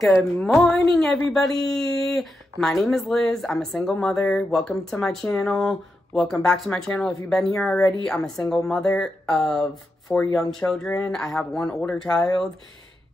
Good morning, everybody. My name is Liz. I'm a single mother. Welcome to my channel. Welcome back to my channel. If you've been here already, I'm a single mother of four young children. I have one older child.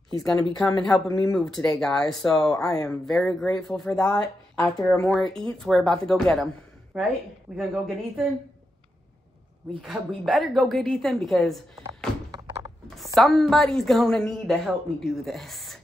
He's going to be coming helping me move today, guys. So I am very grateful for that. After Amora eats, we're about to go get him. Right? We going to go get Ethan? We, got, we better go get Ethan because somebody's going to need to help me do this.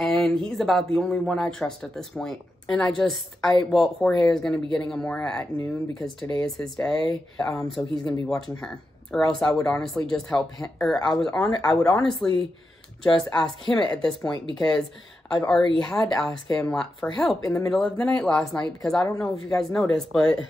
And he's about the only one I trust at this point. And I just, I, well, Jorge is going to be getting Amora at noon because today is his day. Um, so he's going to be watching her. Or else I would honestly just help him, or I was on, I would honestly just ask him at this point because I've already had to ask him for help in the middle of the night last night because I don't know if you guys noticed, but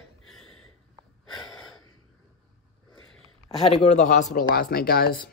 I had to go to the hospital last night, guys.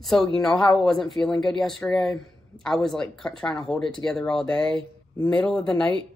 So you know how I wasn't feeling good yesterday? I was like trying to hold it together all day. Middle of the night,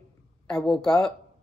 I woke up.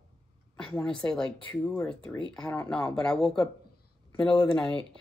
I want to say like two or three. I don't know. But I woke up middle of the night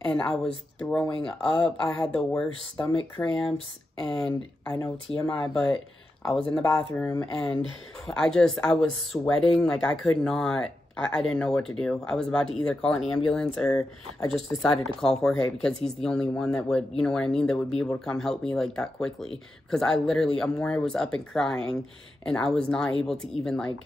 and I was throwing up. I had the worst stomach cramps and I know TMI, but I was in the bathroom and I just, I was sweating. Like I could not I, I didn't know what to do. I was about to either call an ambulance or I just decided to call Jorge because he's the only one that would, you know what I mean, that would be able to come help me like that quickly. Because I literally, Amora was up and crying and I was not able to even like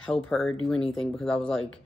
help her do anything because I was like,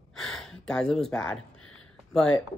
guys, it was bad. But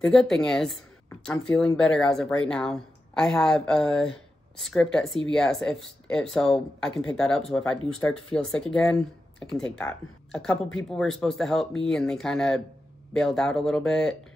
the good thing is I'm feeling better as of right now. I have a script at CVS if, if so I can pick that up. So if I do start to feel sick again, I can take that. A couple people were supposed to help me and they kind of bailed out a little bit.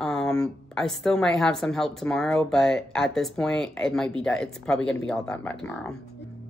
Um, I still might have some help tomorrow, but at this point, it might be done. It's probably going to be all done by tomorrow.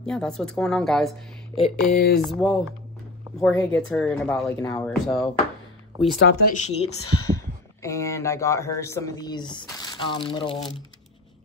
Yeah, that's what's going on, guys. It is, well, Jorge gets her in about like an hour. So we stopped at Sheetz, and I got her some of these um, little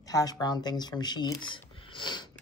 hash brown things from Sheetz.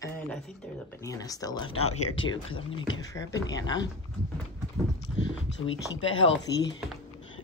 And I think there's a banana still left out here too, because I'm gonna give her a banana. So we keep it healthy.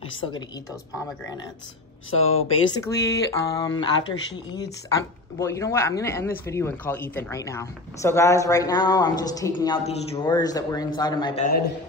I still gotta eat those pomegranates. So basically, um, after she eats, I'm, well, you know what? I'm gonna end this video and call Ethan right now. So guys, right now, I'm just taking out these drawers that were inside of my bed.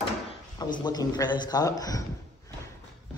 I was looking for this cup.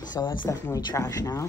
So that's definitely trash now.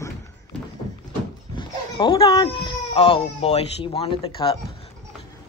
Hold on. Oh boy, she wanted the cup.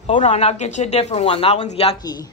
Hold on, I'll get you a different one. That one's yucky.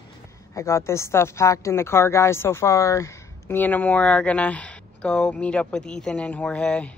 I got this stuff packed in the car, guys, so far. Me and Amora are gonna go meet up with Ethan and Jorge.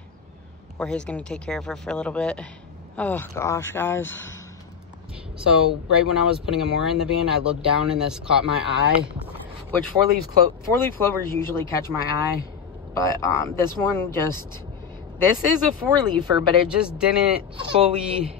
Jorge's gonna take care of her for a little bit. Oh gosh, guys. So right when I was putting Amora in the van, I looked down and this caught my eye, which four-leaf leaves four leaf clovers usually catch my eye, but um, this one just this is a four leafer, but it just didn't fully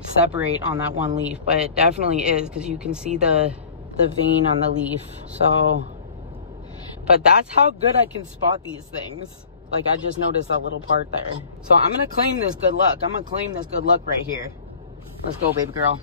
separate on that one leaf, but it definitely is because you can see the, the vein on the leaf. So, but that's how good I can spot these things. Like I just noticed that little part there. So I'm to claim this good luck. I'm to claim this good luck right here. Let's go, baby girl.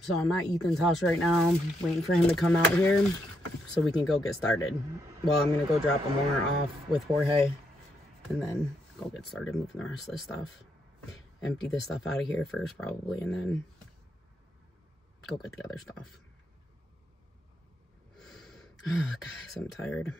So I'm at Ethan's house right now, waiting for him to come out here so we can go get started. Well, I'm gonna go drop Amora off with Jorge and then go get started moving the rest of this stuff. Empty this stuff out of here first probably and then go get the other stuff. Oh, guys, I'm tired.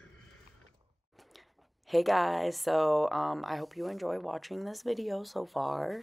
Hey guys, so um, I hope you enjoy watching this video so far.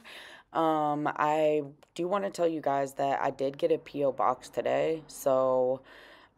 Um, I do want to tell you guys that I did get a P.O. box today, so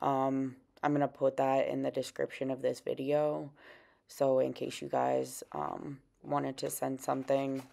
um, I'm going to put that in the description of this video. So in case you guys um, wanted to send something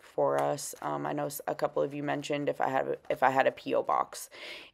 for us, um, I know a couple of you mentioned if I had if I had a PO box,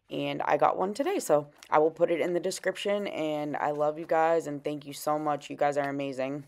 and I got one today. So I will put it in the description. And I love you guys and thank you so much. You guys are amazing.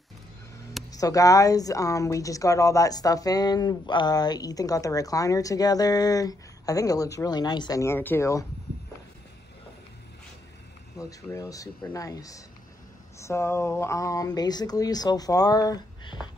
So guys, um, we just got all that stuff in. Uh, Ethan got the recliner together. I think it looks really nice in here too. Looks real super nice. So, um, basically, so far,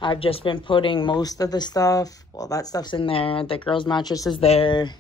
I've just been putting most of the stuff. Well, that stuff's in there. The girl's mattress is there.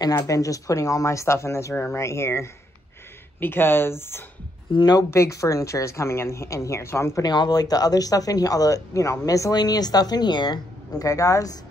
And I've been just putting all my stuff in this room right here. Because no big furniture is coming in, in here. So I'm putting all the, like, the other stuff in here. All the, you know, miscellaneous stuff in here. Okay, guys?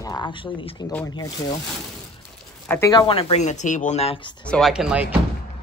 Yeah, actually these can go in here too. I think I want to bring the table next so I can like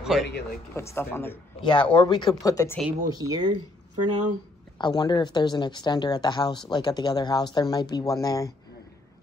put, get, like, put stuff on there. Yeah, or we could put the table here for now. I wonder if there's an extender at the house, like at the other house. There might be one there.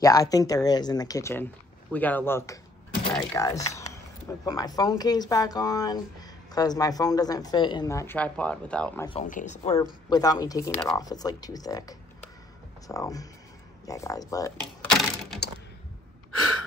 Yeah, I think there is in the kitchen. We gotta look. All right, guys. Me put my phone case back on because my phone doesn't fit in that tripod without my phone case or without me taking it off. It's like too thick. So, yeah, guys, but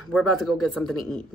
we're about to go get something to eat.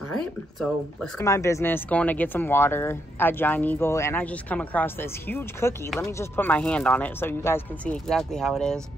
All right, so let's go my business, going to get some water at Giant Eagle, and I just come across this huge cookie. Let me just put my hand on it so you guys can see exactly how it is,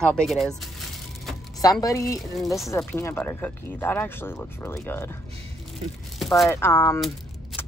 how big it is. Somebody, and this is a peanut butter cookie. That actually looks really good. but um,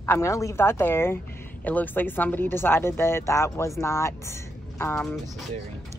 I'm gonna leave that there. It looks like somebody decided that that was not um,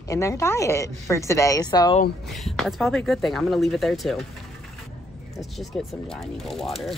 in their diet for today. So that's probably a good thing. I'm gonna leave it there too. Let's just get some Giant Eagle water.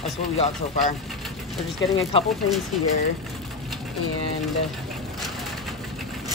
That's what we got so far. We're just getting a couple things here. And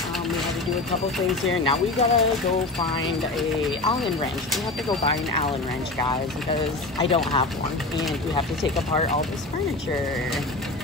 um, we had to do a couple things here. Now we gotta go find a Allen wrench. We have to go buy an Allen wrench, guys, because I don't have one. And we have to take apart all this furniture.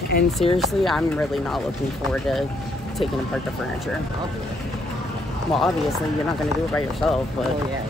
And seriously, I'm really not looking forward to taking apart the furniture. Well, obviously, you're not gonna do it by yourself, but... Oh, yeah.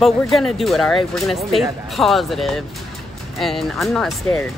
But we're gonna do it, all right? We're gonna stay positive, and I'm not scared.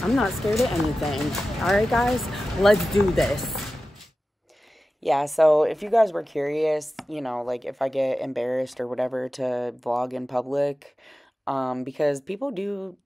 I'm not scared of anything. All right, guys, let's do this. Yeah, so if you guys were curious, you know, like if I get embarrassed or whatever to vlog in public, um, because people do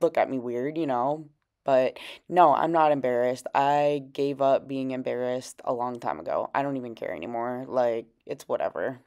look at me weird, you know, but no, I'm not embarrassed. I gave up being embarrassed a long time ago. I don't even care anymore. Like, it's whatever.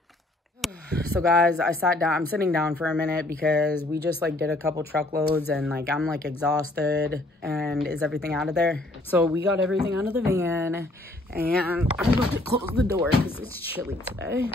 So guys, I sat down, I'm sitting down for a minute because we just like did a couple truckloads and like I'm like exhausted and is everything out of there? So we got everything out of the van and I'm about to close the door because it's chilly today.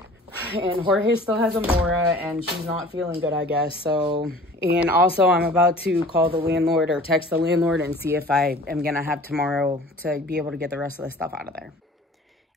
And Jorge still has Amora and she's not feeling good, I guess. So, and also I'm about to call the landlord or text the landlord and see if I am to have tomorrow to be able to get the rest of the stuff out of there.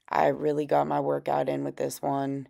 I really got my workout in with this one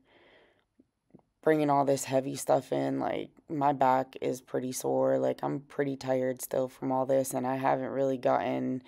bringing all this heavy stuff in like my back is pretty sore like i'm pretty tired still from all this and i haven't really gotten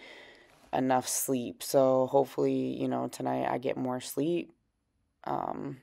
enough sleep. So hopefully you know tonight i get more sleep um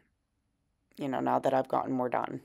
you know now that i've gotten more done.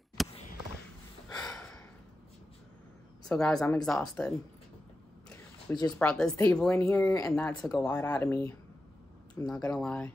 So guys i'm exhausted. We just brought this table in here and that took a lot out of me. I'm not gonna lie.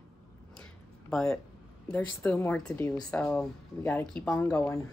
But there's still more to do, so we got to keep on going.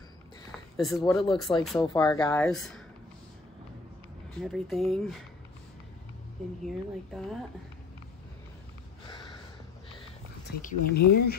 This is what it looks like so far, guys. Everything in here like that. I'll take you in here.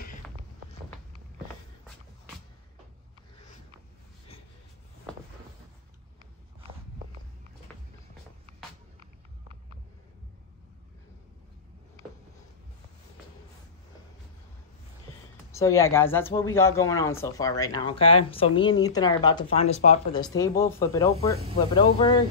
So yeah, guys, that's what we got going on so far right now, okay? So me and Ethan are about to find a spot for this table, flip it over, flip it over.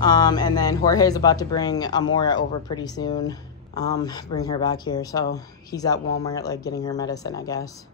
Um, and then Jorge is about to bring Amora over pretty soon. Um, bring her back here. So he's at Walmart, like getting her medicine, I guess.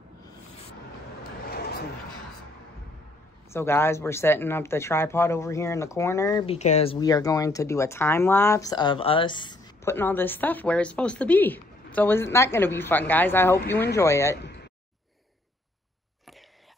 So guys, we're setting up the tripod over here in the corner because we are going to do a time lapse of us putting all this stuff where it's supposed to be. So isn't that going to be fun, guys? I hope you enjoy it.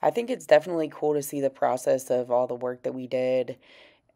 I think it's definitely cool to see the process of all the work that we did.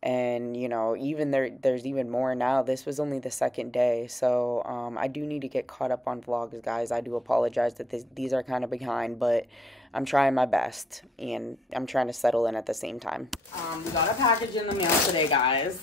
And, you know, even there, there's even more now. This was only the second day. So um, I do need to get caught up on vlogs, guys. I do apologize that this, these are kind of behind, but I'm trying my best. And I'm trying to settle in at the same time. Um, we got a package in the mail today, guys.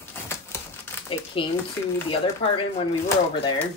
It came to the other apartment when we were over there.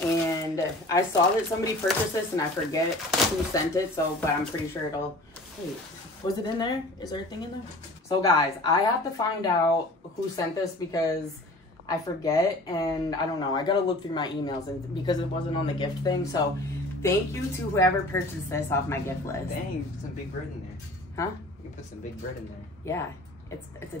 And I saw that somebody purchased this and I forget who sent it. So, but I'm pretty sure it'll, wait, was it in there? Is there a thing in there? So guys, I have to find out who sent this because I forget and I don't know. I got to look through my emails and because it wasn't on the gift thing. So thank you to whoever purchased this off my gift list. Dang, you put some big bread in there. Huh? You can put some big bread in there. Yeah, it's it's a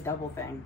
double thing.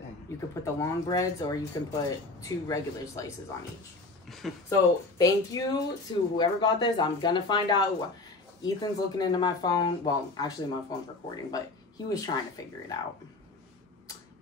Dang. You could put the long breads or you can put two regular slices on each. so thank you to whoever got this. I'm gonna find out. Ethan's looking into my phone. Well, actually, my phone's recording, but he was trying to figure it out.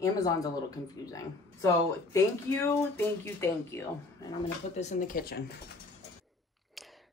Amazon's a little confusing. So thank you, thank you, thank you. And I'm gonna put this in the kitchen.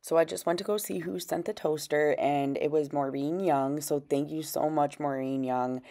So I just went to go see who sent the toaster, and it was Maureen Young. So thank you so much, Maureen Young.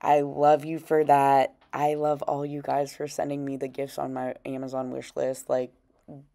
I love you for that. I love all you guys for sending me the gifts on my Amazon wish list. Like,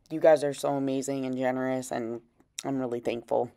you guys are so amazing and generous, and I'm really thankful.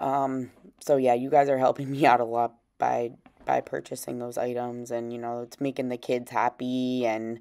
Um, so yeah, you guys are helping me out a lot by by purchasing those items, and you know, it's making the kids happy, and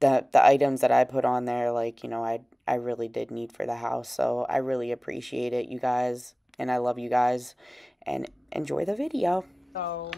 the the items that I put on there, like you know, I I really did need for the house. So I really appreciate it, you guys, and I love you guys, and enjoy the video. So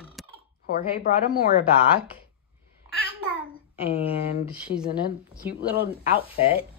Jorge brought Amora back. And she's in a cute little outfit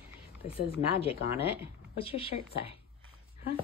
that says magic on it. What's your shirt say? Huh?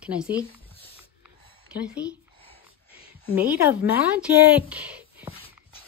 Can I see? Can I see? Made of magic.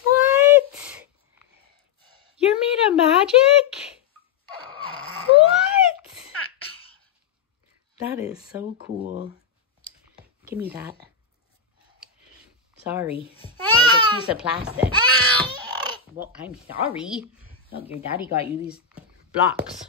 What? You're made of magic? What? That is so cool. Give me that. Sorry. Ah! That was a piece of plastic. Ah! Well, I'm sorry. Look, your daddy got you these blocks.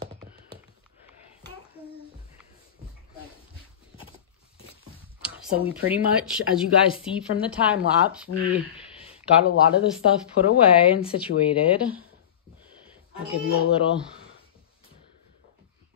So we pretty much, as you guys see from the time lapse, we got a lot of the stuff put away and situated. I'll give you a little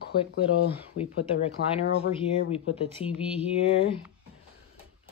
quick little, we put the recliner over here, we put the TV here.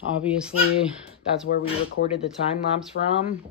Obviously, that's where we recorded the time lapse from.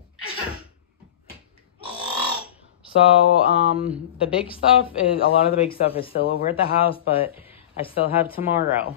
So, um, the big stuff is, a lot of the big stuff is still over at the house, but I still have tomorrow.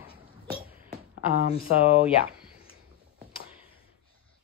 Um, so yeah.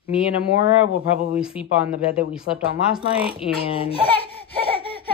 Me and Amora will probably sleep on the bed that we slept on last night, and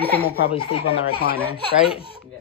Ethan will probably sleep on the recliner, right? Yeah.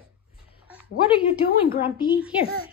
What are you doing, Grumpy? Here.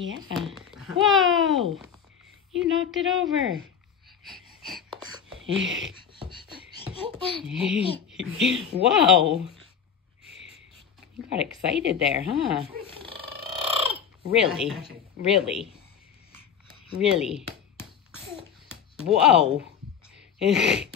Yeah. Whoa! You knocked it over. Whoa. You got excited there, huh? Really? Really? Really? Whoa.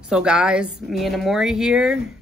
so guys, me and Amora here.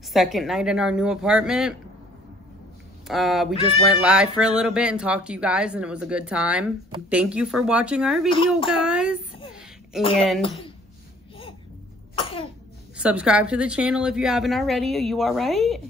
Second night in our new apartment. Uh, we just went live for a little bit and talked to you guys and it was a good time. Thank you for watching our video, guys. And subscribe to the channel if you haven't already. Are you all right?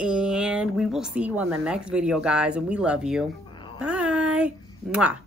and we will see you on the next video, guys. And we love you. Bye. Mwah.